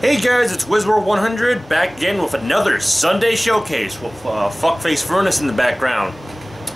Hey guys, it's WizWar100 back again with another Sunday showcase with uh, Fuckface Furnace in the background.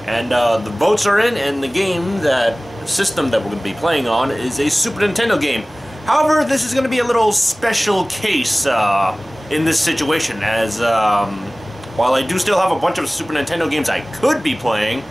And uh, the votes are in, and the game that system that we're going to be playing on is a Super Nintendo game. However, this is going to be a little special case uh, in this situation, as um, while I do still have a bunch of Super Nintendo games I could be playing,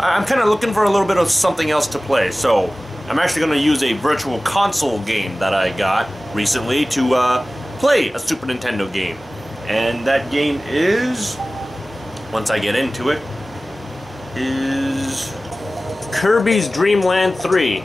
I'm kind of looking for a little bit of something else to play. So I'm actually going to use a virtual console game that I got recently to uh, play a Super Nintendo game. And that game is, once I get into it, is Kirby's Dream Land 3.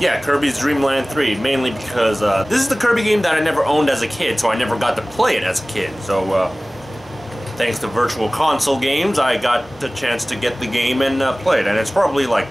Yeah, Kirby's Dream Land 3, mainly because uh, this is the Kirby game that I never owned as a kid, so I never got to play it as a kid. So, uh, thanks to Virtual Console games, I got the chance to get the game and uh, play it. And it's probably like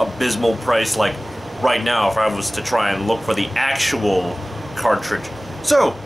abysmal price like right now if I was to try and look for the actual cartridge. So,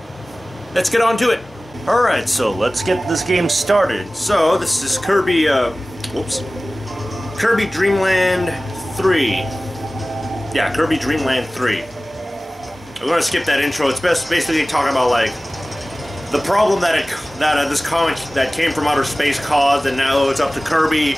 let's get on to it. Alright, so let's get this game started. So, this is Kirby, uh, whoops. Kirby Dreamland 3. Yeah, Kirby Dreamland 3. I'm gonna skip that intro. It's best basically talking about, like, the problem that it, that uh, this comic that came from outer space caused, and now it's up to Kirby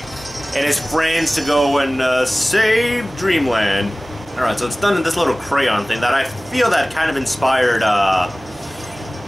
and his friends to go and uh, save Dreamland. Alright, so it's done in this little crayon thing that I feel that kind of inspired, uh,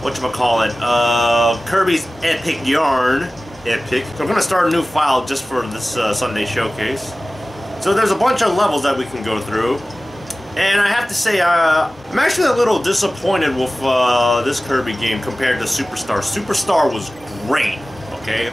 whatchamacallit, uh, Kirby's Epic Yarn. Epic. So I'm going to start a new file just for this uh, Sunday showcase. So there's a bunch of levels that we can go through. And I have to say, uh, I'm actually a little disappointed with uh, this Kirby game compared to Superstar. Superstar was great, okay?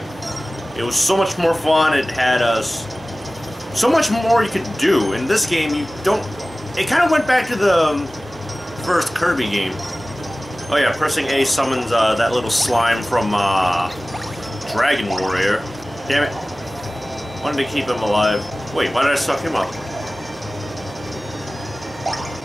It was so much more fun. It had us uh, so much more you could do. In this game, you don't. It kind of went back to the um, first Kirby game. Oh yeah, pressing A summons uh, that little slime from uh, Dragon Warrior. Damn it! Wanted to keep him alive. Wait, why did I suck him up?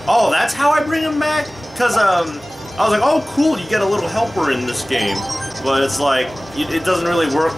Oh, that's how I bring him back? Cause um, I was like, oh cool, you get a little helper in this game, but it's like it doesn't really work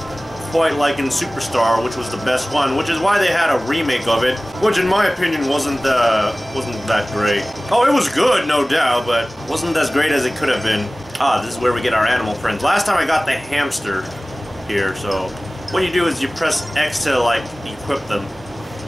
quite like in Superstar, which was the best one, which is why they had a remake of it, which in my opinion wasn't uh, wasn't that great. Oh, it was good, no doubt, but wasn't as great as it could have been. Ah, this is where we get our animal friends. Last time I got the hamster here, so what you do is you press X to like equip them.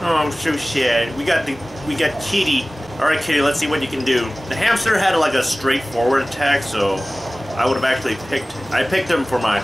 Oh, I'm so sad. We got the we got Kitty. All right, Kitty, let's see what you can do. The hamster had like a straightforward attack, so I would have actually picked. I picked him for my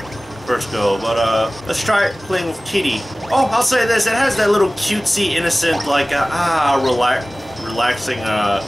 first go, but uh, let's try playing with Kitty. Oh, I'll say this, it has that little cutesy, innocent, like, uh, ah, relax, relaxing, uh,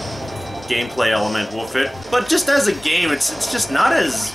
gameplay element with it. But just as a game, it's, it's just not as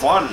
fun.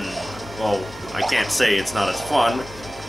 Well, I can't say it's not as fun.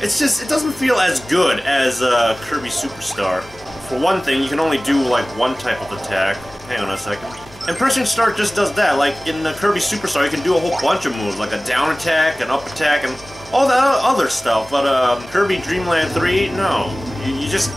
It's just, it doesn't feel as good as, uh, Kirby Superstar. For one thing, you can only do, like, one type of attack. Hang on a second. And pressing start just does that. Like in the Kirby Superstar, you can do a whole bunch of moves, like a down attack, an up attack, and all that other stuff, but um, Kirby Dreamland 3, no. You, you, just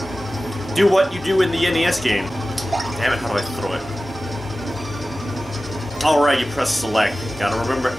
do what you do in the NES game. Damn it, how do I throw it? Alright, you press select. Gotta remember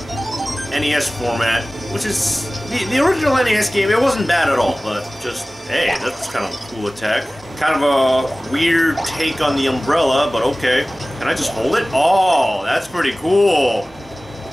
NES format, which is... The, the original NES game, it wasn't bad at all, but just, hey, that's kind of a cool attack. Kind of a weird take on the umbrella, but okay. Can I just hold it? Oh, that's pretty cool.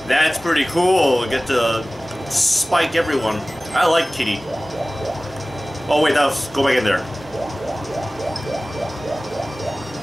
That's pretty cool. Get to spike everyone. I like Kitty. Oh wait, that was go back in there.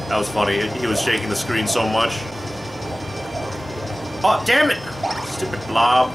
That was funny. He was shaking the screen so much. Oh damn it! Stupid blob.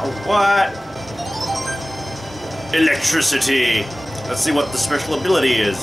Oh, what? Electricity. Let's see what the special ability is.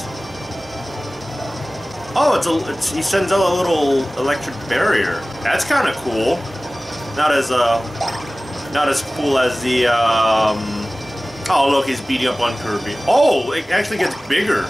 Oh, it's a. It's, he sends out a little electric barrier. That's kind of cool. Not as, uh, not as cool as the, um, oh, look, he's beating up on Kirby. Oh, it actually gets bigger.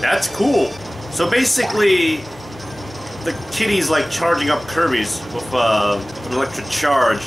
That's cool. So basically, the kitty's like charging up Kirby's with uh, an electric charge.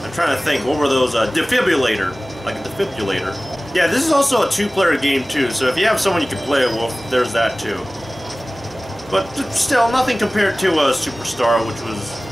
I'm trying to think, what were those? Uh, defibrillator, like a defibrillator. Yeah, this is also a two-player game too, so if you have someone you can play it with, there's that too. But still, nothing compared to uh, Superstar, which was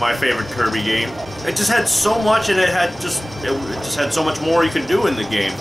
my favorite Kirby game. It just had so much, and it had just it just had so much more you could do in the game,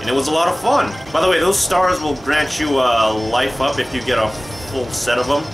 and it was a lot of fun. By the way, those stars will grant you uh, life up if you get a full set of them.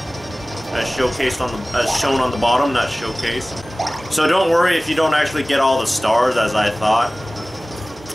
as showcased on the as shown on the bottom, not showcased. So don't worry if you don't actually get all the stars as I thought.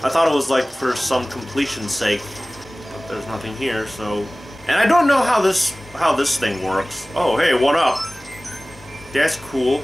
I thought it was like for some completion's sake. But there's nothing here, so and I don't know how this how this thing works. Oh, hey, what up? That's cool.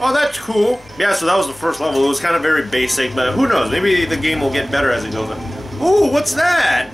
Oh, that's cool. Yeah, so that was the first level. It was kind of very basic, but who knows? Maybe the game will get better as it goes on. Ooh, what's that?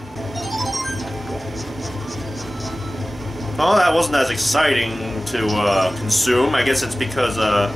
Oh, that wasn't as exciting to uh, consume. I guess it's because, uh...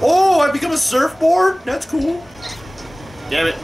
Oh, I become a surfboard? That's cool. Damn it.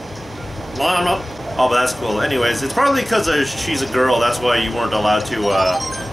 Line up. Oh, but that's cool. Anyways, it's probably because uh, she's a girl. That's why you weren't allowed to, uh...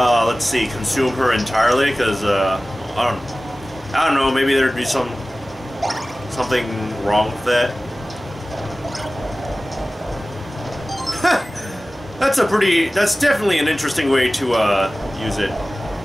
Uh, let's see, consume her entirely, because, uh... I don't, I don't know. Maybe there'd be some something wrong with that. that's a pretty. That's definitely an interesting way to uh, use it.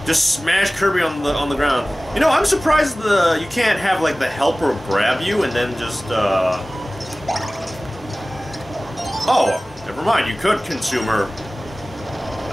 Just smash Kirby on the on the ground. You know, I'm surprised the you can't have like the helper grab you and then just. Uh... Oh, never mind. You could consume her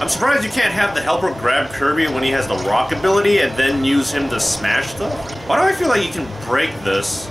I'm surprised you can't have the helper grab Kirby when he has the rock ability and then use him to smash stuff. Why do I feel like you can break this?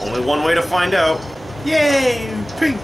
Only one way to find out. Yay! Pink!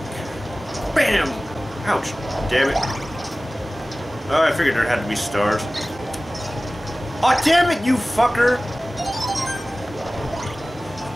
Bam! Ouch. Damn it. Oh, I figured there had to be stars. Oh, damn it, you fucker!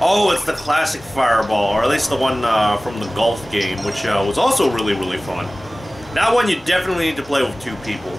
Oh, it's the classic Fireball, or at least the one uh, from the golf game, which uh, was also really, really fun. That one you definitely need to play with two people.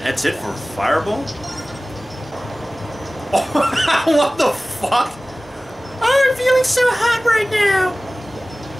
That's it for Fireball? Oh, what the fuck? Oh, I'm feeling so hot right now.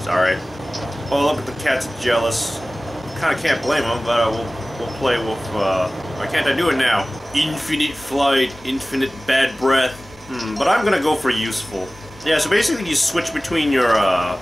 Sorry. Oh, look at the cat's jealous. Kind of can't blame him, but uh, we'll, we'll play with, uh, why can't I do it now? Infinite flight, infinite bad breath. Hmm, but I'm gonna go for useful. Yeah, so basically you switch between your, uh,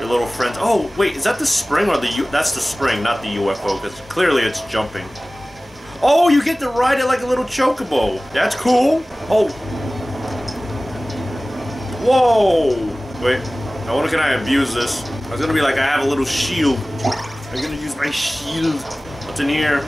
your little friends. Oh, wait, is that the spring or the U That's the spring, not the UFO, because clearly it's jumping. Oh, you get to ride it like a little chocobo. That's cool. Oh. Whoa. Wait, I wonder can I abuse this? I was gonna be like, I have a little shield. I'm gonna use my shield. What's in here?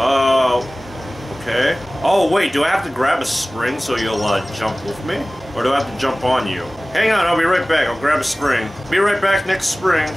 Oh. Uh, okay. Oh, wait, do I have to grab a spring so you'll uh, jump with me? Or do I have to jump on you? Hang on, I'll be right back. I'll grab a spring. Be right back next spring.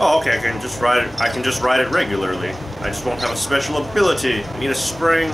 Oh, okay, I can just ride it. I can just ride it regularly. I just won't have a special ability. I need a spring.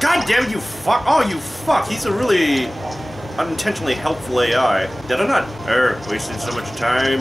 God damn you fuck! Oh, you fuck! He's a really unintentionally helpful AI. Did I not? Er, wasting so much time.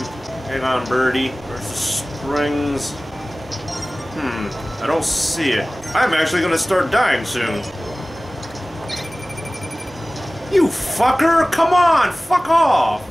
Hang on, birdie. Where's the springs? Hmm, I don't see it. I'm actually gonna start dying soon. You fucker! Come on! Fuck off!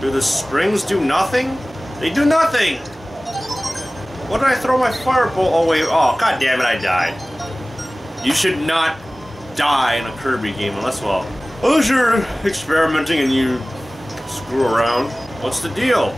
Do the springs do nothing? They do nothing! What did I throw my fireball? Wait, oh god damn it, I died. You should not die in a Kirby game unless, well, unless you're experimenting and you screw around. What's the deal?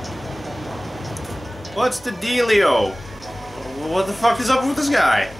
What's the dealio? What the fuck is up with this guy?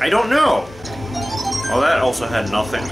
I don't know. Oh, that also had nothing.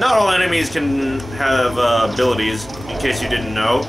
Not all enemies can have uh, abilities, in case you didn't know.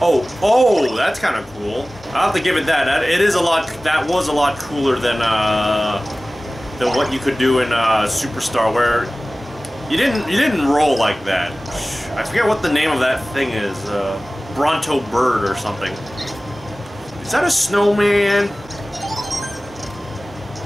Oh, oh, that's kind of cool. I'll have to give it that. It is a lot, that was a lot cooler than, uh, than what you could do in, uh, Superstar, where you didn't, you didn't roll like that. I forget what the name of that thing is, uh, Bronto Bird or something. Is that a snowman?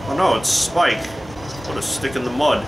Oh no, it's Spike. Put a stick in the mud.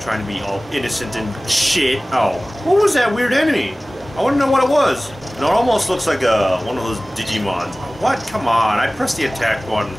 Trying to be all innocent and shit. Oh, what was that weird enemy? I want to know what it was. No, it almost looks like a, one of those Digimons. What? Come on, I pressed the attack button.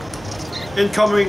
Incoming.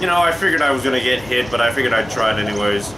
You know, I figured I was going to get hit, but I figured I'd try it anyways.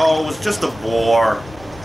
Oh, it was just a boar.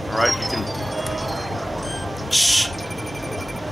Alright, you can... Shh.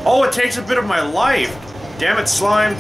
Oh, it takes a bit of my life. Damn it, slime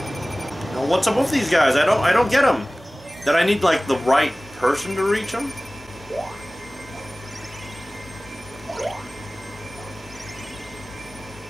what's up with these guys? I don't I don't get them. That I need like the right person to reach them?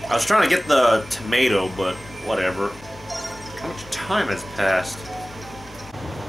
I was trying to get the tomato, but whatever. How much time has passed?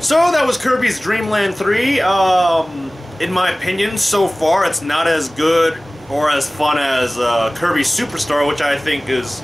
So that was Kirby's Dream Land 3. Um, in my opinion, so far, it's not as good or as fun as uh, Kirby Superstar, which I think is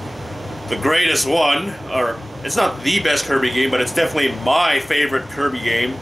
the greatest one. Or it's not the best Kirby game, but it's definitely my favorite Kirby game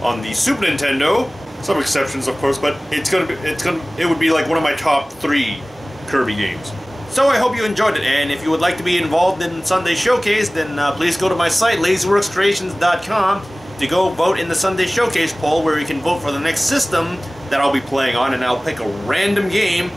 on the Super Nintendo. Some exceptions, of course, but it's gonna be it's gonna it would be like one of my top three Kirby games. So I hope you enjoyed it, and if you would like to be involved in Sunday Showcase, then uh, please go to my site, LazyWorksCreations.com, to go vote in the Sunday Showcase poll, where you can vote for the next system that I'll be playing on, and I'll pick a random game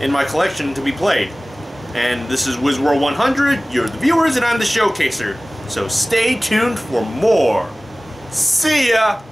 in my collection to be played. And this is WizWar 100, you're the viewers, and I'm the showcaser. So stay tuned for more. See ya!